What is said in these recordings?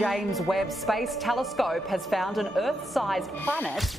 James Webb Space Telescope has found an Earth sized planet.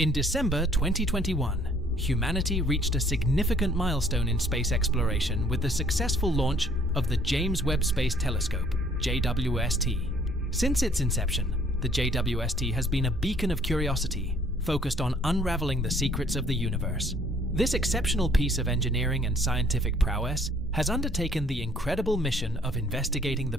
In December 2021, humanity reached a significant milestone in space exploration with the successful launch of the James Webb Space Telescope, JWST. Since its inception, the JWST has been a beacon of curiosity, focused on unraveling the secrets of the universe. This exceptional piece of engineering and scientific prowess has undertaken the incredible mission of investigating the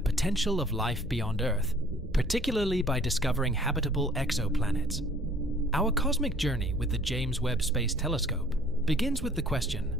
potential of life beyond Earth, particularly by discovering habitable exoplanets. Our cosmic journey with the James Webb Space Telescope begins with the question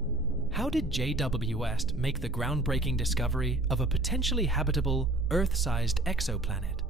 How did JWST make the groundbreaking discovery of a potentially habitable, Earth sized exoplanet?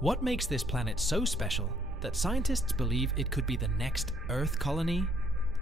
What makes this planet so special that scientists believe it could be the next Earth colony?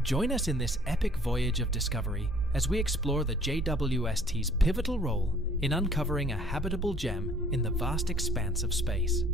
Join us in this epic voyage of discovery as we explore the JWST's pivotal role in uncovering a habitable gem in the vast expanse of space.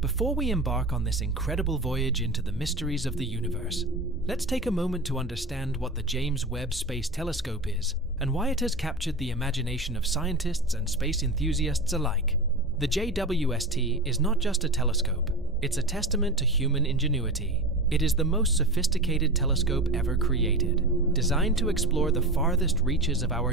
Before we embark on this incredible voyage into the mysteries of the universe, let's take a moment to understand what the James Webb Space Telescope is and why it has captured the imagination of scientists and space enthusiasts alike. The JWST is not just a telescope, it's a testament to human ingenuity. It is the most sophisticated telescope ever created, designed to explore the farthest reaches of our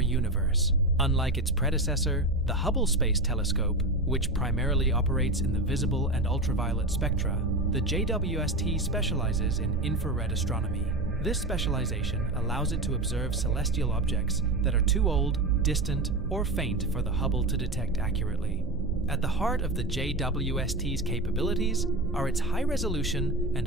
universe. Unlike its predecessor, the Hubble Space Telescope, which primarily operates in the visible and ultraviolet spectra, the JWST specializes in infrared astronomy. This specialization allows it to observe celestial objects that are too old, distant, or faint for the Hubble to detect accurately. At the heart of the JWST's capabilities are its high resolution and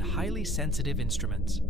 highly sensitive instruments.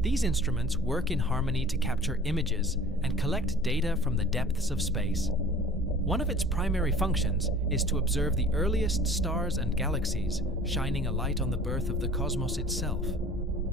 These instruments work in harmony to capture images and collect data from the depths of space. One of its primary functions is to observe the earliest stars and galaxies, shining a light on the birth of the cosmos itself.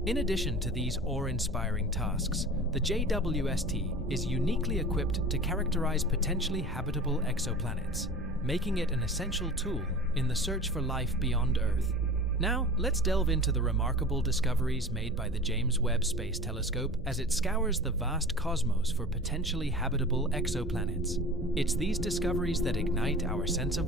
In addition to these awe inspiring tasks, the JWST is uniquely equipped to characterize potentially habitable exoplanets making it an essential tool in the search for life beyond Earth. Now, let's delve into the remarkable discoveries made by the James Webb Space Telescope as it scours the vast cosmos for potentially habitable exoplanets. It's these discoveries that ignite our sense of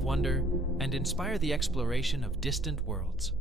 wonder and inspire the exploration of distant worlds.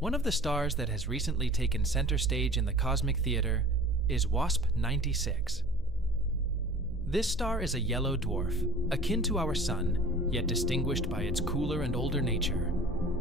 One of the stars that has recently taken center stage in the cosmic theater is WASP 96. This star is a yellow dwarf, akin to our Sun, yet distinguished by its cooler and older nature.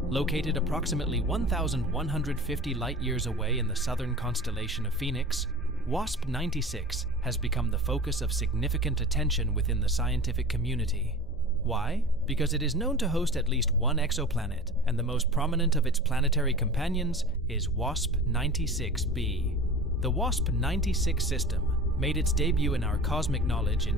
Located approximately 1,150 light years away in the southern constellation of Phoenix, WASP 96 has become the focus of significant attention within the scientific community. Why? Because it is known to host at least one exoplanet, and the most prominent of its planetary companions is WASP 96b. The WASP 96 system made its debut in our cosmic knowledge in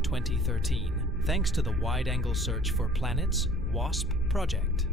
2013, thanks to the Wide Angle Search for Planets WASP project.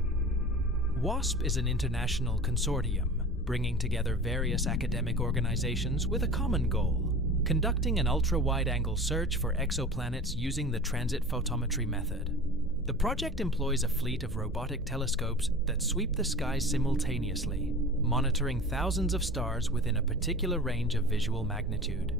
WASP is an international consortium bringing together various academic organizations with a common goal conducting an ultra wide angle search for exoplanets using the transit photometry method. The project employs a fleet of robotic telescopes that sweep the skies simultaneously, monitoring thousands of stars within a particular range of visual magnitude.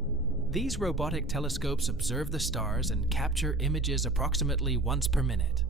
These robotic telescopes observe the stars and capture images approximately once per minute.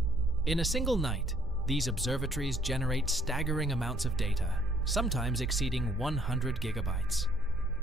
In a single night, these observatories generate staggering amounts of data, sometimes exceeding 100 gigabytes.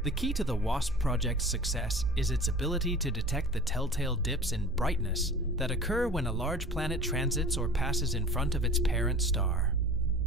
The key to the WASP project's success is its ability to detect the telltale dips in brightness that occur when a large planet transits or passes in front of its parent star.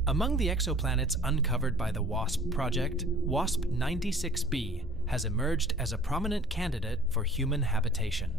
Among the exoplanets uncovered by the WASP project, WASP 96b has emerged as a prominent candidate for human habitation.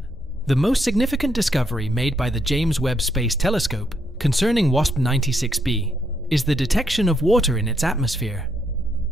The most significant discovery made by the James Webb Space Telescope concerning WASP 96b is the detection of water in its atmosphere.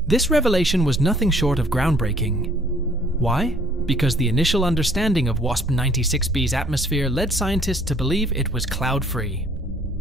This revelation was nothing short of groundbreaking. Why? Because the initial understanding of WASP 96b's atmosphere led scientists to believe it was cloud free.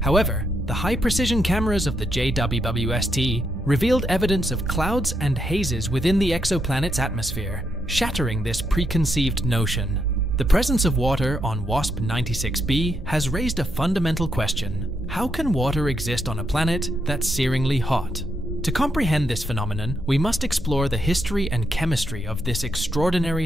However, the high precision cameras of the JWST revealed evidence of clouds and hazes within the exoplanet's atmosphere, shattering this preconceived notion. The presence of water on WASP 96b has raised a fundamental question how can water exist on a planet that's searingly hot? To comprehend this phenomenon, we must explore the history and chemistry of this extraordinary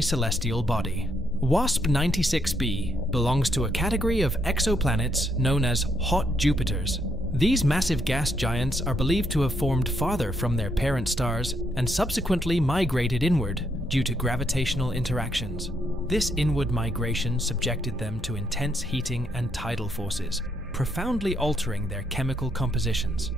celestial body. WASP 96b belongs to a category of exoplanets known as hot Jupiters. These massive gas giants are believed to have formed farther from their parent stars and subsequently migrated inward due to gravitational interactions. This inward migration subjected them to intense heating and tidal forces, profoundly altering their chemical compositions.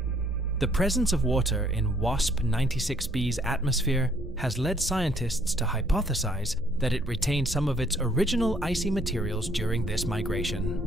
The presence of water in WASP 96b's atmosphere has led scientists to hypothesize that it retained some of its original icy materials during this migration.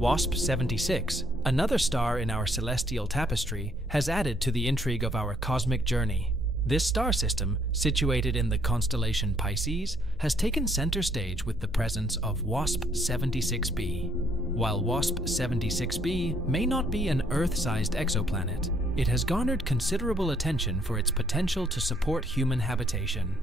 WASP 76, another star in our celestial tapestry, has added to the intrigue of our cosmic journey. This star system, situated in the constellation Pisces, has taken center stage with the presence of WASP 76b. While WASP 76b may not be an Earth sized exoplanet, it has garnered considerable attention for its potential to support human habitation.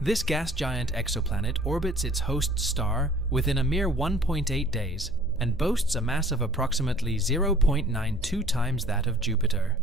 This gas giant exoplanet orbits its host star within a mere 1.8 days and boasts a mass of approximately 0.92 times that of Jupiter.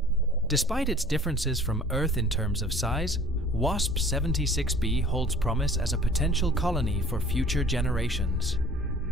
Despite its differences from Earth in terms of size, WASP 76b holds promise as a potential colony for future generations.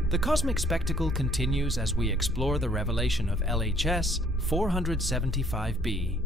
The cosmic spectacle continues as we explore the revelation of LHS 475b.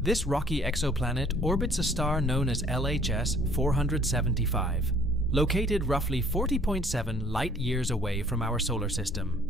This rocky exoplanet orbits a star known as LHS 475, located roughly 40.7 light years away from our solar system.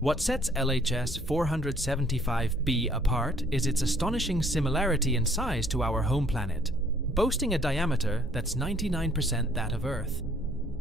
What sets LHS 475b apart is its astonishing similarity in size to our home planet, boasting a diameter that's 99% that of Earth.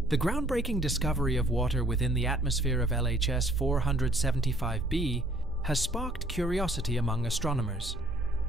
The groundbreaking discovery of water within the atmosphere of LHS 475b has sparked curiosity among astronomers.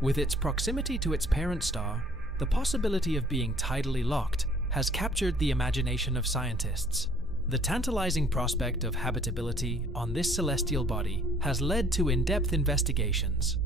With its proximity to its parent star, the possibility of being tidally locked has captured the imagination of scientists. The tantalizing prospect of habitability on this celestial body has led to in-depth investigations.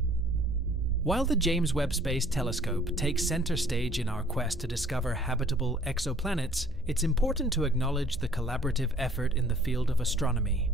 While the James Webb Space Telescope takes center stage in our quest to discover habitable exoplanets, it's important to acknowledge the collaborative effort in the field of astronomy.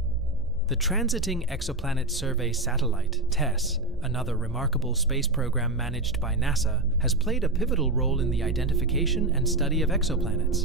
The Transiting Exoplanet Survey Satellite, TESS, another remarkable space program managed by NASA, has played a pivotal role in the identification and study of exoplanets.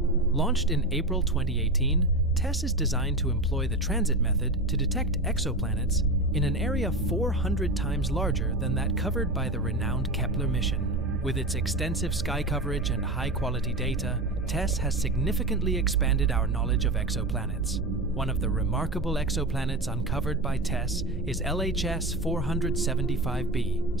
Launched in April 2018, TESS is designed to employ the transit method to detect exoplanets in an area 400 times larger than that covered by the renowned Kepler mission. With its extensive sky coverage and high quality data, TESS has significantly expanded our knowledge of exoplanets. One of the remarkable exoplanets uncovered by TESS is LHS 475b,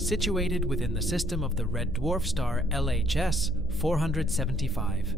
situated within the system of the red dwarf star LHS 475.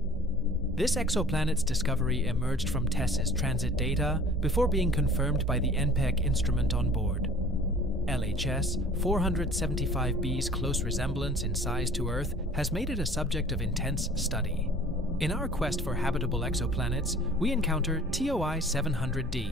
This exoplanet's discovery emerged from TESS's transit data before being confirmed by the NIRSpec instrument on board. LHS 475b's close resemblance in size to Earth has made it a subject of intense study. In our quest for habitable exoplanets, we encounter TOI 700d.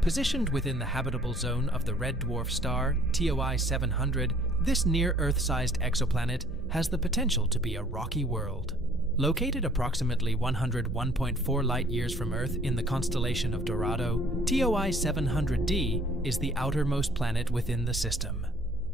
Positioned within the habitable zone of the red dwarf star, TOI 700, this near Earth sized exoplanet has the potential to be a rocky world. Located approximately 101.4 light years from Earth in the constellation of Dorado, TOI 700d is the outermost planet within the system.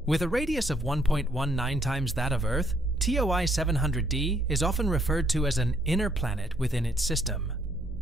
With a radius of 1.19 times that of Earth, TOI 700d is often referred to as an inner planet within its system.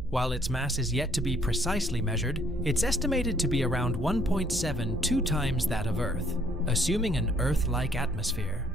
While its mass is yet to be precisely measured, it's estimated to be around 1.72 times that of Earth, assuming an Earth like atmosphere.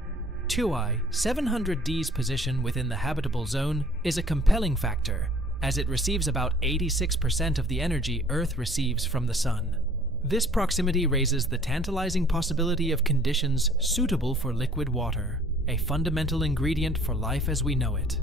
TOI 700D's position within the habitable zone is a compelling factor, as it receives about 86% of the energy Earth receives from the Sun. This proximity raises the tantalizing possibility of conditions suitable for liquid water, a fundamental ingredient for life as we know it.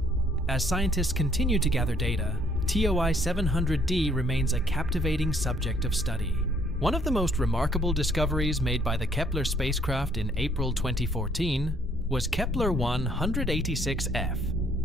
As scientists continue to gather data, TOI 700D remains a captivating subject of study. One of the most remarkable discoveries made by the Kepler spacecraft in April 2014 was Kepler 1 186f.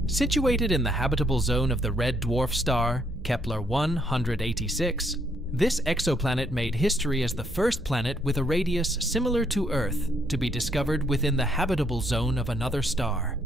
Situated in the habitable zone of the red dwarf star, Kepler 1 186, this exoplanet made history as the first planet with a radius similar to Earth to be discovered within the habitable zone of another star.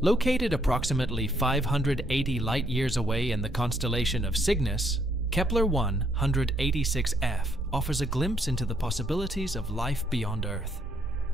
Located approximately 580 light years away in the constellation of Cygnus, Kepler 1 186f offers a glimpse into the possibilities of life beyond Earth.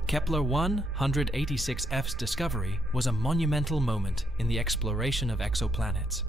Kepler 1 186f's discovery was a monumental moment in the exploration of exoplanets.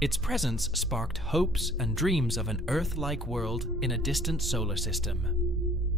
Its presence sparked hopes and dreams of an Earth like world in a distant solar system.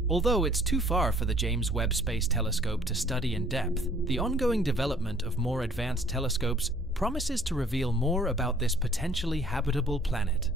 Although it's too far for the James Webb Space Telescope to study in depth, the ongoing development of more advanced telescopes promises to reveal more about this potentially habitable planet.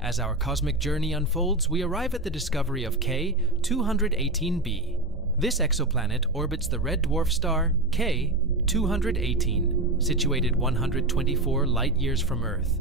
As our cosmic journey unfolds, we arrive at the discovery of K 218b. This exoplanet orbits the red dwarf star K 218, situated 124 light years from Earth.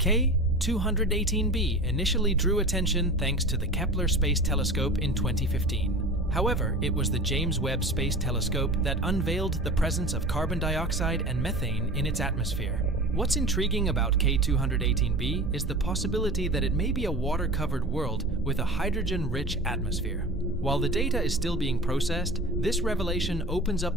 K 218b initially drew attention thanks to the Kepler Space Telescope in 2015. However, it was the James Webb Space Telescope that unveiled the presence of carbon dioxide and methane in its atmosphere. What's intriguing about K218b is the possibility that it may be a water covered world with a hydrogen rich atmosphere. While the data is still being processed, this revelation opens up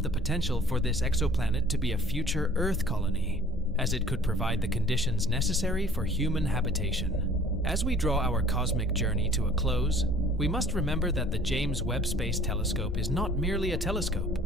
the potential for this exoplanet to be a future Earth colony, as it could provide the conditions necessary for human habitation. As we draw our cosmic journey to a close, we must remember that the James Webb Space Telescope is not merely a telescope.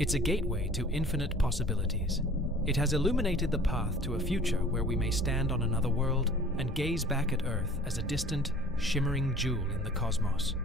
It's a gateway to infinite possibilities. It has illuminated the path to a future where we may stand on another world and gaze back at Earth as a distant, shimmering jewel in the cosmos.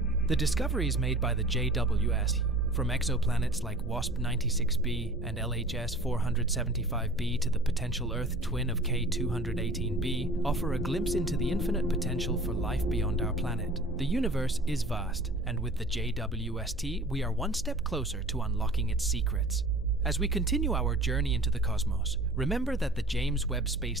The discoveries made by the JWS from exoplanets like WASP 96b and LHS 475b to the potential Earth twin of K 218b offer a glimpse into the infinite potential for life beyond our planet. The universe is vast, and with the JWST, we are one step closer to unlocking its secrets. As we continue our journey into the cosmos, remember that the James Webb Space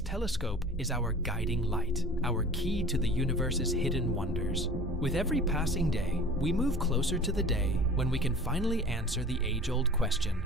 Telescope is our guiding light, our key to the universe's hidden wonders. With every passing day, we move closer to the day when we can finally answer the age old question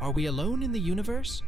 Are we alone in the universe?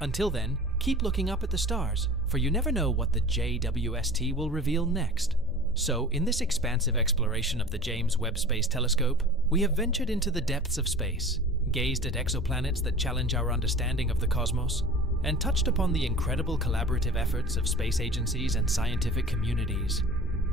Until then, keep looking up at the stars, for you never know what the JWST will reveal next. So, in this expansive exploration of the James Webb Space Telescope, we have ventured into the depths of space gazed at exoplanets that challenge our understanding of the cosmos, and touched upon the incredible collaborative efforts of space agencies and scientific communities.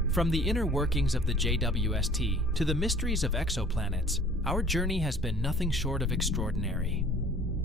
From the inner workings of the JWST to the mysteries of exoplanets, our journey has been nothing short of extraordinary.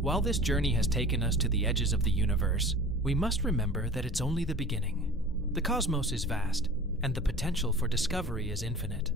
While this journey has taken us to the edges of the universe, we must remember that it's only the beginning. The cosmos is vast, and the potential for discovery is infinite.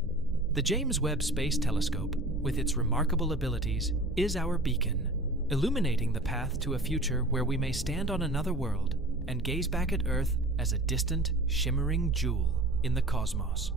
The James Webb Space Telescope, with its remarkable abilities, is our beacon, illuminating the path to a future where we may stand on another world and gaze back at Earth as a distant, shimmering jewel in the cosmos.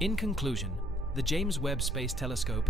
In conclusion, the James Webb Space Telescope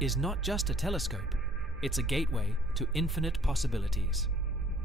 is not just a telescope, it's a gateway to infinite possibilities.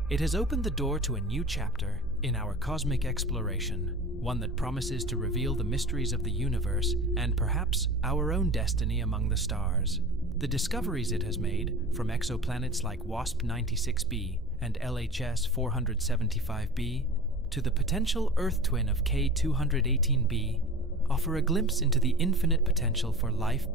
It has opened the door to a new chapter in our cosmic exploration one that promises to reveal the mysteries of the universe and perhaps our own destiny among the stars. The discoveries it has made, from exoplanets like WASP 96b and LHS 475b, to the potential Earth twin of K 218b, offer a glimpse into the infinite potential for life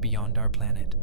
beyond our planet.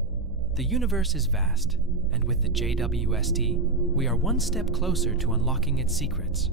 The universe is vast, and with the JWST, we are one step closer to unlocking its secrets.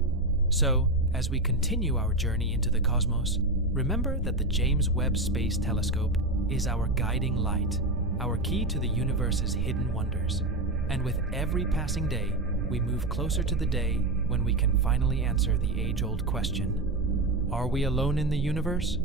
So, as we continue our journey into the cosmos, remember that the James Webb Space Telescope is our guiding light, our key to the universe's hidden wonders. And with every passing day, we move closer to the day when we can finally answer the age old question Are we alone in the universe?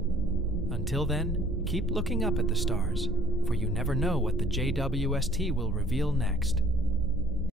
Until then, keep looking up at the stars, for you never know what the JWST will reveal next.